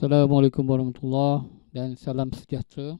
Assalamualaikum warahmatullahi dan salam sejahtera.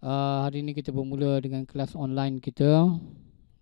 Uh, hari ini kita bermula dengan kelas online kita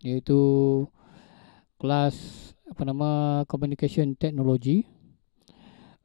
iaitu kelas apa nama communication technology.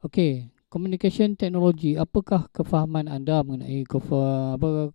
Okey, communication technology apakah kefahaman anda mengenai kefa, apa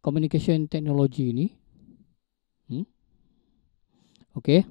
communication technology ini? Hmm? Okey.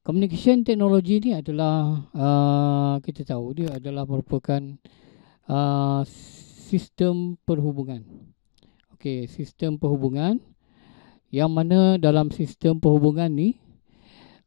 Communication technology ni adalah uh, kita tahu dia adalah merupakan uh, sistem perhubungan. Okey, sistem perhubungan yang mana dalam sistem perhubungan ni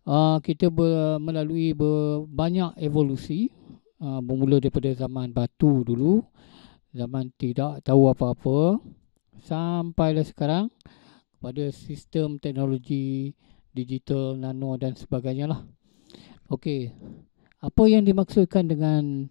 uh, kita ber, melalui ber, banyak evolusi uh, bermula daripada zaman batu dulu, zaman tidak tahu apa-apa sampailah sekarang pada sistem teknologi digital, nano dan sebagainya lah. Okey, apa yang dimaksudkan dengan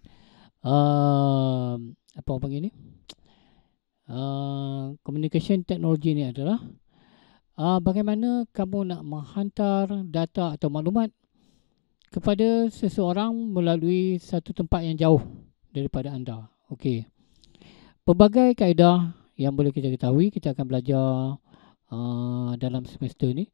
uh, apa orang panggil ni? Uh, communication technology ni adalah uh, bagaimana kamu nak menghantar data atau maklumat kepada seseorang melalui satu tempat yang jauh daripada anda. Okey. Pelbagai kaedah yang boleh kita ketahui kita akan belajar uh, dalam semester ni.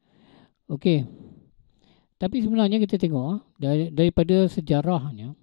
Okey. Tapi sebenarnya kita tengok ah, dari, daripada sejarahnya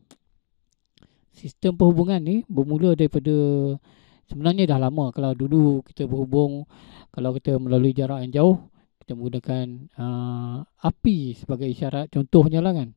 sistem perhubungan ni bermula daripada sebenarnya dah lama. Kalau dulu kita berhubung kalau kita melalui jarak yang jauh kita menggunakan uh, api sebagai isyarat. Contohnya lah kan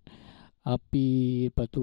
api lepas tu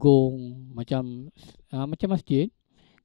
gong macam uh, macam masjid.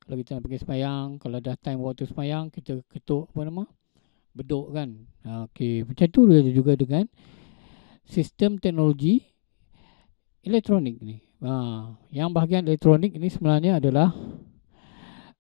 Kalau kita nak pergi semayang kalau dah time waktu semayang kita ketuk apa nama bedok kan. Ha, Okey, macam tu juga dengan sistem teknologi elektronik ni. Ha, yang bahagian elektronik ini sebenarnya adalah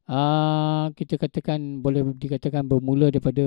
uh, kita katakan boleh dikatakan bermula daripada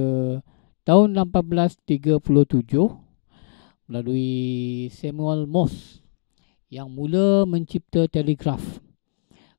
tahun 1837 melalui Samuel Morse yang mula mencipta telegraf.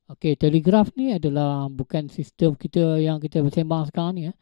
Okey, telegraf ni adalah bukan sistem kita yang kita bersembang sekarang ni. Eh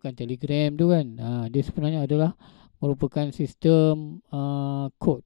bukan telegram tu kan. Uh, dia sebenarnya adalah merupakan sistem uh, kod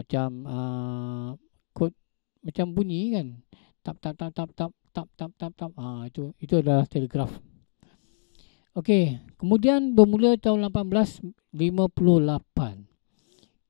macam uh, kod macam bunyi kan. Tap tap tap tap tap tap tap tap tap. Ah itu itu adalah telegraf okey kemudian bermula tahun 1858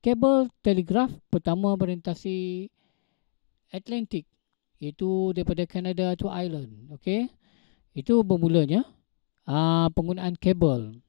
kabel telegraf pertama merintasi Atlantik iaitu daripada Canada to Ireland. Okey itu bermulanya uh, penggunaan kabel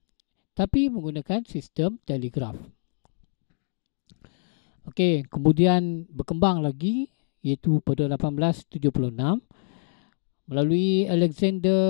tapi menggunakan sistem telegraf. Okey, kemudian berkembang lagi iaitu pada 1876 melalui Alexander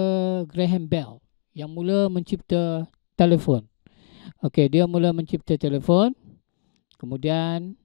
Graham Bell yang mula mencipta telefon. Okey, dia mula mencipta telefon. Kemudian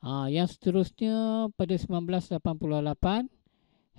uh, yang seterusnya pada 1988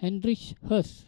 Heinrich Hertz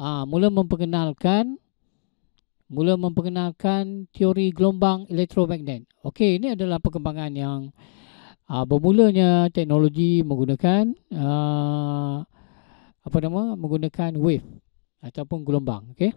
uh, mula memperkenalkan mula memperkenalkan teori gelombang elektromagnet. Okey, ini adalah perkembangan yang uh, bermulanya teknologi menggunakan uh, apa nama? menggunakan wave ataupun gelombang, okey.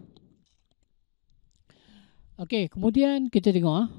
Okey, kemudian kita tengok ah.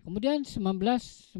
Kemudian 1997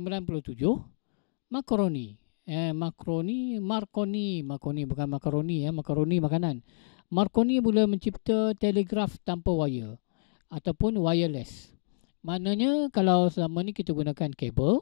makaroni. Eh makaroni, marconi, marconi bukan makaroni ya, makaroni makanan. Marconi mula mencipta telegraf tanpa wire ataupun wireless. Maknanya kalau selama ni kita gunakan kabel,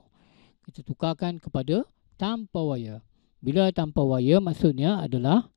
kita tukarkan kepada tanpa wire. Bila tanpa wire maksudnya adalah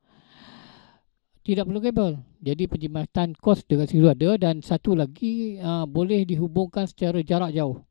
tidak perlu kabel. Jadi penjimatan kos dekat situ ada dan satu lagi uh, boleh dihubungkan secara jarak jauh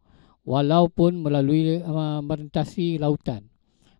walaupun melalui uh, merintasi lautan.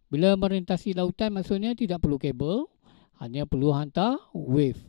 Bila merintasi lautan maksudnya tidak perlu kabel, hanya perlu hantar wave.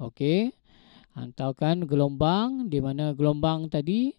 Okey. Hantarkan gelombang di mana gelombang tadi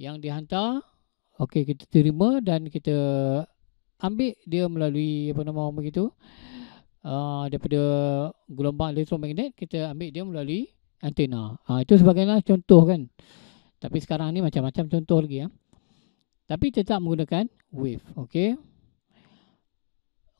yang dihantar okey kita terima dan kita ambil dia melalui apa nama begitu uh, daripada gelombang elektromagnet kita ambil dia melalui antena. Ha, itu sebagainya contoh kan. Tapi sekarang ni macam-macam contoh lagi ya. Tapi tetap menggunakan wave. Okey.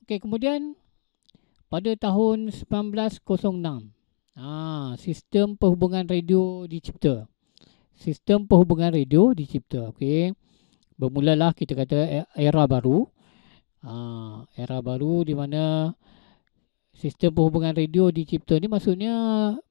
Okey kemudian pada tahun 1906 ha, sistem perhubungan radio dicipta sistem perhubungan radio dicipta okey bermulalah kita kata e, era baru Uh, era baru di mana sistem perhubungan radio dicipta ni maksudnya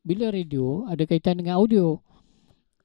bila radio ada kaitan dengan audio.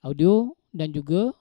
Audio dan juga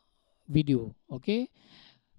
video. Okey.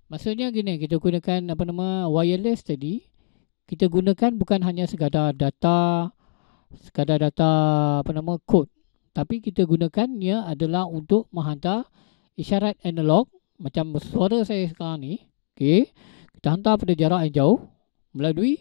Maksudnya gini, kita gunakan apa nama wireless tadi. Kita gunakan bukan hanya sekadar data sekadar data apa nama kod tapi kita gunakannya adalah untuk menghantar isyarat analog. Macam suara saya sekarang ni okey kita hantar pada jarak yang jauh melalui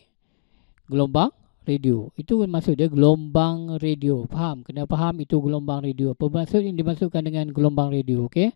gelombang radio. Itu maksud dia gelombang radio. Faham? Kena faham itu gelombang radio. Apa maksud yang dimaksudkan dengan gelombang radio okey?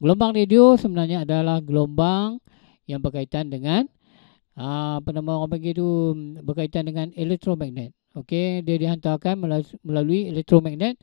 Gelombang radio sebenarnya adalah gelombang yang berkaitan dengan uh, apa nama orang panggil itu berkaitan dengan elektromagnet Okey, dia dihantarkan melalui elektromagnet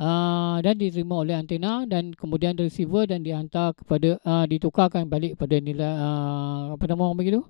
uh, dan diterima oleh antena dan kemudian receiver dan dihantar kepada uh, ditukarkan balik kepada nilai uh, apa nama orang begitu?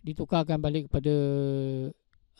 Ditukarkan balik kepada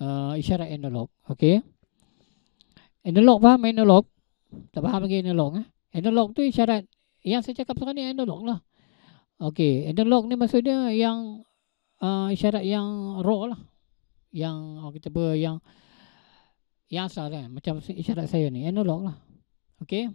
uh, isyarat analog. Okey. Analog faham analog? Tak faham lagi analog eh? Analog tu isyarat yang saya cakap sekarang ni analog lah. Okey, analog ni maksudnya yang uh, isyarat yang raw lah. Yang kita ber yang yang asal kan. Macam isyarat saya ni analog lah. Okey.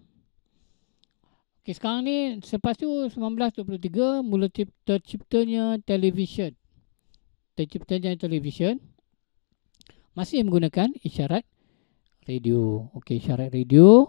Okey sekarang ni selepas tu 1923 mula terciptanya televisyen terciptanya televisyen masih menggunakan isyarat radio. Okey isyarat radio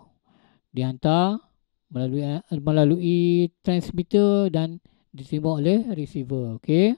dihantar melalui melalui transmitter dan diterima oleh receiver okey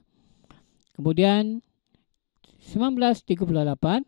kemudian 1938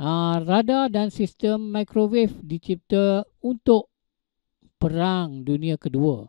uh, radar dan sistem microwave dicipta untuk perang dunia kedua.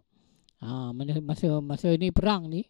Uh, masa masa ini perang ni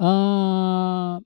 uh,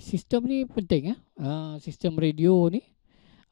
sistem ni penting eh. Uh, sistem radio ni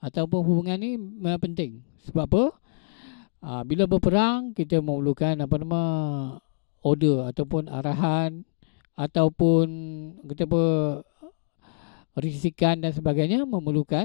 ataupun hubungan ni uh, penting. Sebab apa? Uh, bila berperang kita memerlukan apa nama order ataupun arahan ataupun kita apa risikan dan sebagainya memerlukan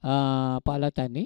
uh, peralatan ni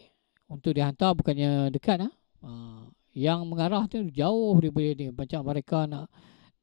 untuk dihantar bukannya dekat ah. Uh, yang mengarah tu jauh daripada ni. Macam mereka nak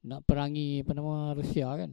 nak perangi apa nama Rusia kan.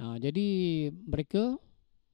Uh, jadi mereka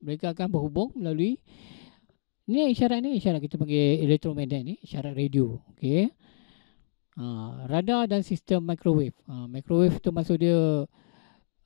mereka akan berhubung melalui ni isyarat ni isyarat kita panggil elektromagnet ni isyarat radio okey uh, radar dan sistem microwave. Uh, microwave tu maksud dia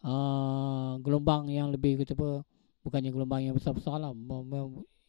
uh, gelombang yang lebih kita apa bukannya gelombang yang besar-besar lah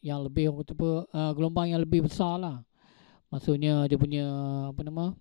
yang lebih kata apa uh, gelombang yang lebih besar lah. Maksudnya dia punya apa nama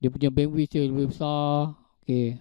dia punya bandwidth dia lebih besar. Okey.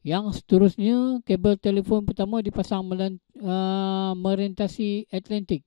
Yang seterusnya kabel telefon pertama dipasang melan, uh, merentasi Atlantik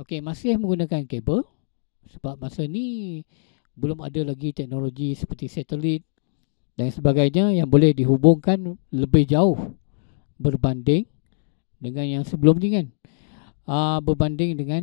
okey masih menggunakan kabel sebab masa ni belum ada lagi teknologi seperti satelit dan sebagainya yang boleh dihubungkan lebih jauh berbanding dengan yang sebelum ni kan. Uh, berbanding dengan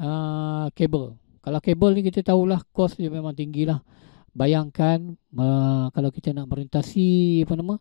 uh, kabel. Kalau kabel ni kita tahulah kos dia memang tinggi lah bayangkan uh, kalau kita nak merintasi apa nama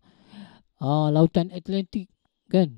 uh, lautan Atlantik kan.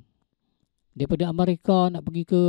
Daripada Amerika nak pergi ke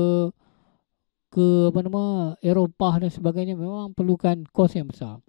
ke apa nama Eropah dan sebagainya memang perlukan kos yang besar.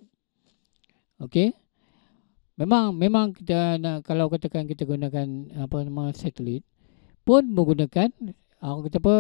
Okey? Memang memang kita nak kalau katakan kita gunakan apa nama satelit pun menggunakan uh, kata apa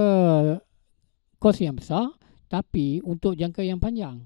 kos yang besar tapi untuk jangka yang panjang.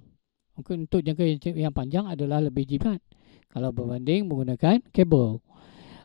Mungkin untuk jangka yang panjang adalah lebih jimat. Kalau berbanding menggunakan kabel.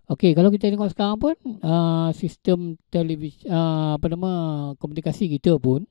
Okey kalau kita tengok sekarang pun uh, sistem televisi uh, apa nama komunikasi kita pun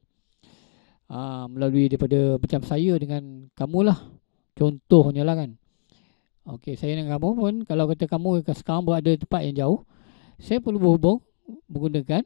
uh, melalui daripada macam saya dengan kamu lah contohnya lah kan okey saya dengan kamu pun kalau kata kamu sekarang berada tempat yang jauh saya perlu berhubung menggunakan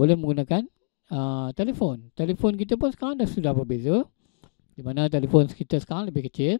boleh menggunakan uh, telefon. Telefon kita pun sekarang dah sudah berbeza. Di mana telefon kita sekarang lebih kecil.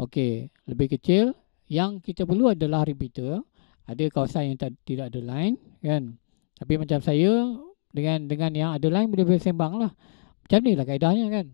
Okey, lebih kecil. Yang kita perlu adalah repeater. Ada kawasan yang tak, tidak ada line, kan? Tapi macam saya dengan dengan yang ada line boleh bersembang lah. Macam ni lah kaedahnya kan.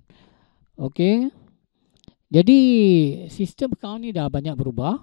Okey. Jadi sistem sekarang ni dah banyak berubah.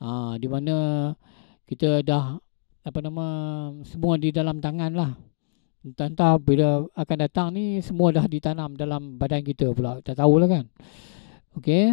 Uh, di mana kita dah apa nama semua di dalam tangan lah entah-entah bila akan datang ni semua dah ditanam dalam badan kita pula tak tahulah kan okey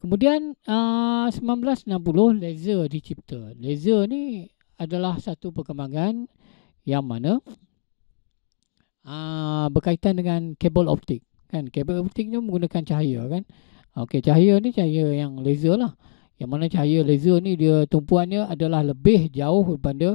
Kemudian uh, 1960 laser dicipta. Laser ni adalah satu perkembangan yang mana uh, berkaitan dengan kabel optik. Kan kabel optik ni menggunakan cahaya kan. Okey, cahaya ni cahaya yang laser lah. Yang mana cahaya laser ni dia tumpuannya adalah lebih jauh daripada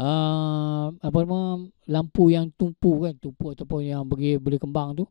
uh, apa nama lampu yang tumpu kan, tumpu ataupun yang boleh boleh kembang tu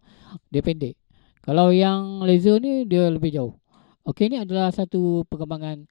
dia pendek. Kalau yang laser ni dia lebih jauh. Okey ni adalah satu perkembangan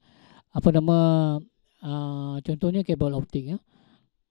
apa nama uh, contohnya kabel optik ya.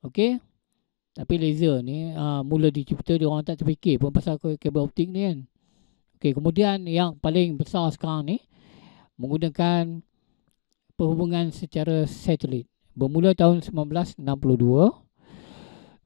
Okey. Tapi laser ni uh, mula dicipta dia orang tak terfikir pun pasal kabel optik ni kan. Okey, kemudian yang paling besar sekarang ni menggunakan perhubungan secara satelit. Bermula tahun 1962.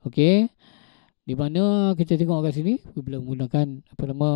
Okey. Di mana kita tengok kat sini bila menggunakan apa nama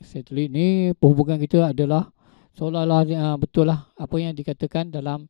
satelit ni perhubungan kita adalah seolah-olah uh, betul lah apa yang dikatakan dalam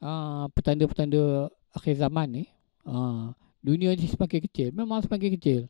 uh, petanda-petanda akhir zaman ni uh, dunia ni semakin kecil. Memang semakin kecil.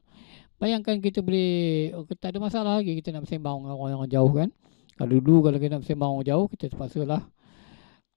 Bayangkan kita boleh oh, tak ada masalah lagi. Kita nak bersembang dengan orang yang jauh kan? Kalau dulu kalau kita nak bersembang orang jauh kita terpaksa lah.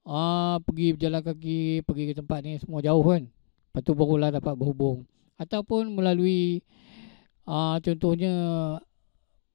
Uh, pergi berjalan kaki pergi ke tempat ni semua jauh kan? Lepas tu barulah dapat berhubung. Ataupun melalui uh, contohnya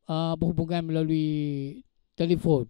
uh, berhubungan melalui telefon.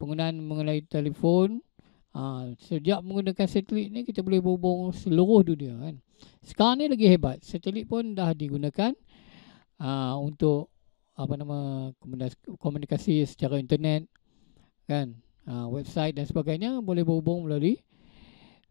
Penggunaan mengenai telefon ha, sejak menggunakan satelit ni kita boleh berhubung seluruh dunia kan sekarang ni lagi hebat satelit pun dah digunakan ha, untuk apa nama komunikasi secara internet kan ha, website dan sebagainya boleh berhubung melalui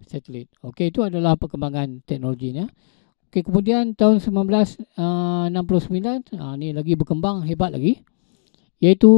satelit okey itu adalah perkembangan teknologinya okey kemudian tahun 1969 ha, ni lagi berkembang hebat lagi iaitu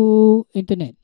internet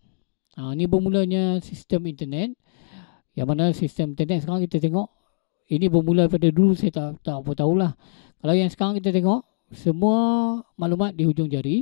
Ha, ini bermulanya sistem internet. Yang mana sistem internet sekarang kita tengok. Ini bermula pada dulu saya tak, tak apa tahulah. Kalau yang sekarang kita tengok. Semua maklumat di hujung jari.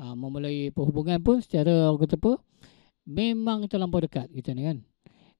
Ha, memulai perhubungan pun secara kata apa. Memang terlampau dekat kita ni kan.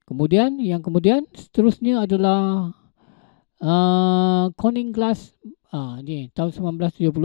Kemudian yang kemudian seterusnya adalah uh, Corning Glass. Ha, ni tahun 1970.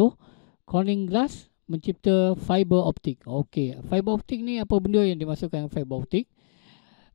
Corning Glass mencipta fiber optik. Okey, fiber optik ni apa benda yang dimasukkan fiber optik?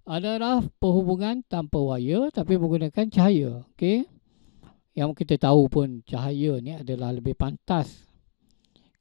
Adalah perhubungan tanpa wire tapi menggunakan cahaya. Okey. Yang kita tahu pun cahaya ni adalah lebih pantas.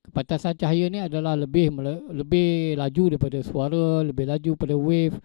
Kepantasan cahaya ni adalah lebih lebih laju daripada suara, lebih laju pada wave.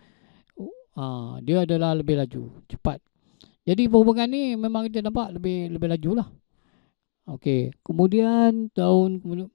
Ha, dia adalah lebih laju, cepat. Jadi perhubungan ni memang kita nampak lebih lebih laju lah. Okey, kemudian tahun kemudian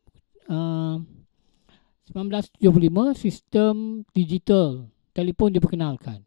1975 uh, sistem digital telefon diperkenalkan.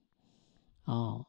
Uh,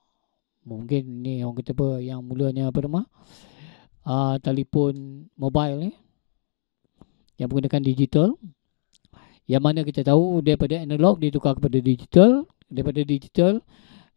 mungkin ni orang kata apa yang mulanya apa nama? Uh, telefon mobile ni yang menggunakan digital. Yang mana kita tahu daripada analog ditukar kepada digital, daripada digital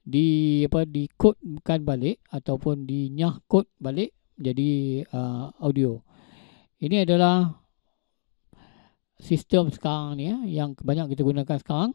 di apa di kod bukan balik ataupun dinyah kod balik jadi uh, audio. Ini adalah sistem sekarang ni ya, yang banyak kita gunakan sekarang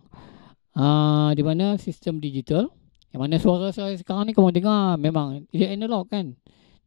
uh, di mana sistem digital? Yang mana suara saya sekarang ni kamu dengar memang dia analog kan?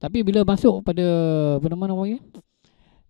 Tapi bila masuk pada apa nama namanya?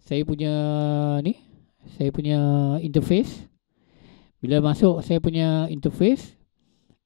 Saya punya ni saya punya interface. Bila masuk saya punya interface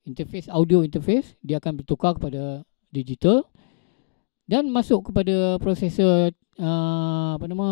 interface audio interface dia akan bertukar kepada digital. Dan masuk kepada prosesor uh, apa nama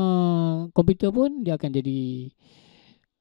komputer pun dia akan jadi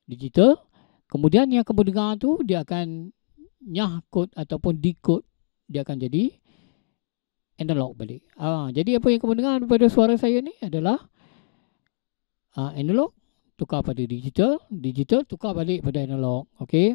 digital. Kemudian yang kamu dengar tu dia akan nyah kod ataupun decode dia akan jadi analog balik. Ah, jadi apa yang kamu dengar daripada suara saya ni adalah uh, analog tukar pada digital, digital tukar balik pada analog. Okey.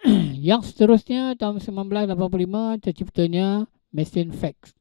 yang seterusnya tahun 1985 terciptanya mesin fax.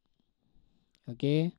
Okey.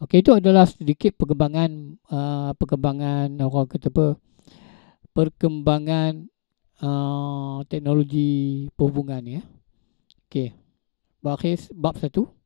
Okey itu adalah sedikit perkembangan uh, perkembangan orang kata apa perkembangan uh, teknologi perhubungan ya. Okey. Bab satu.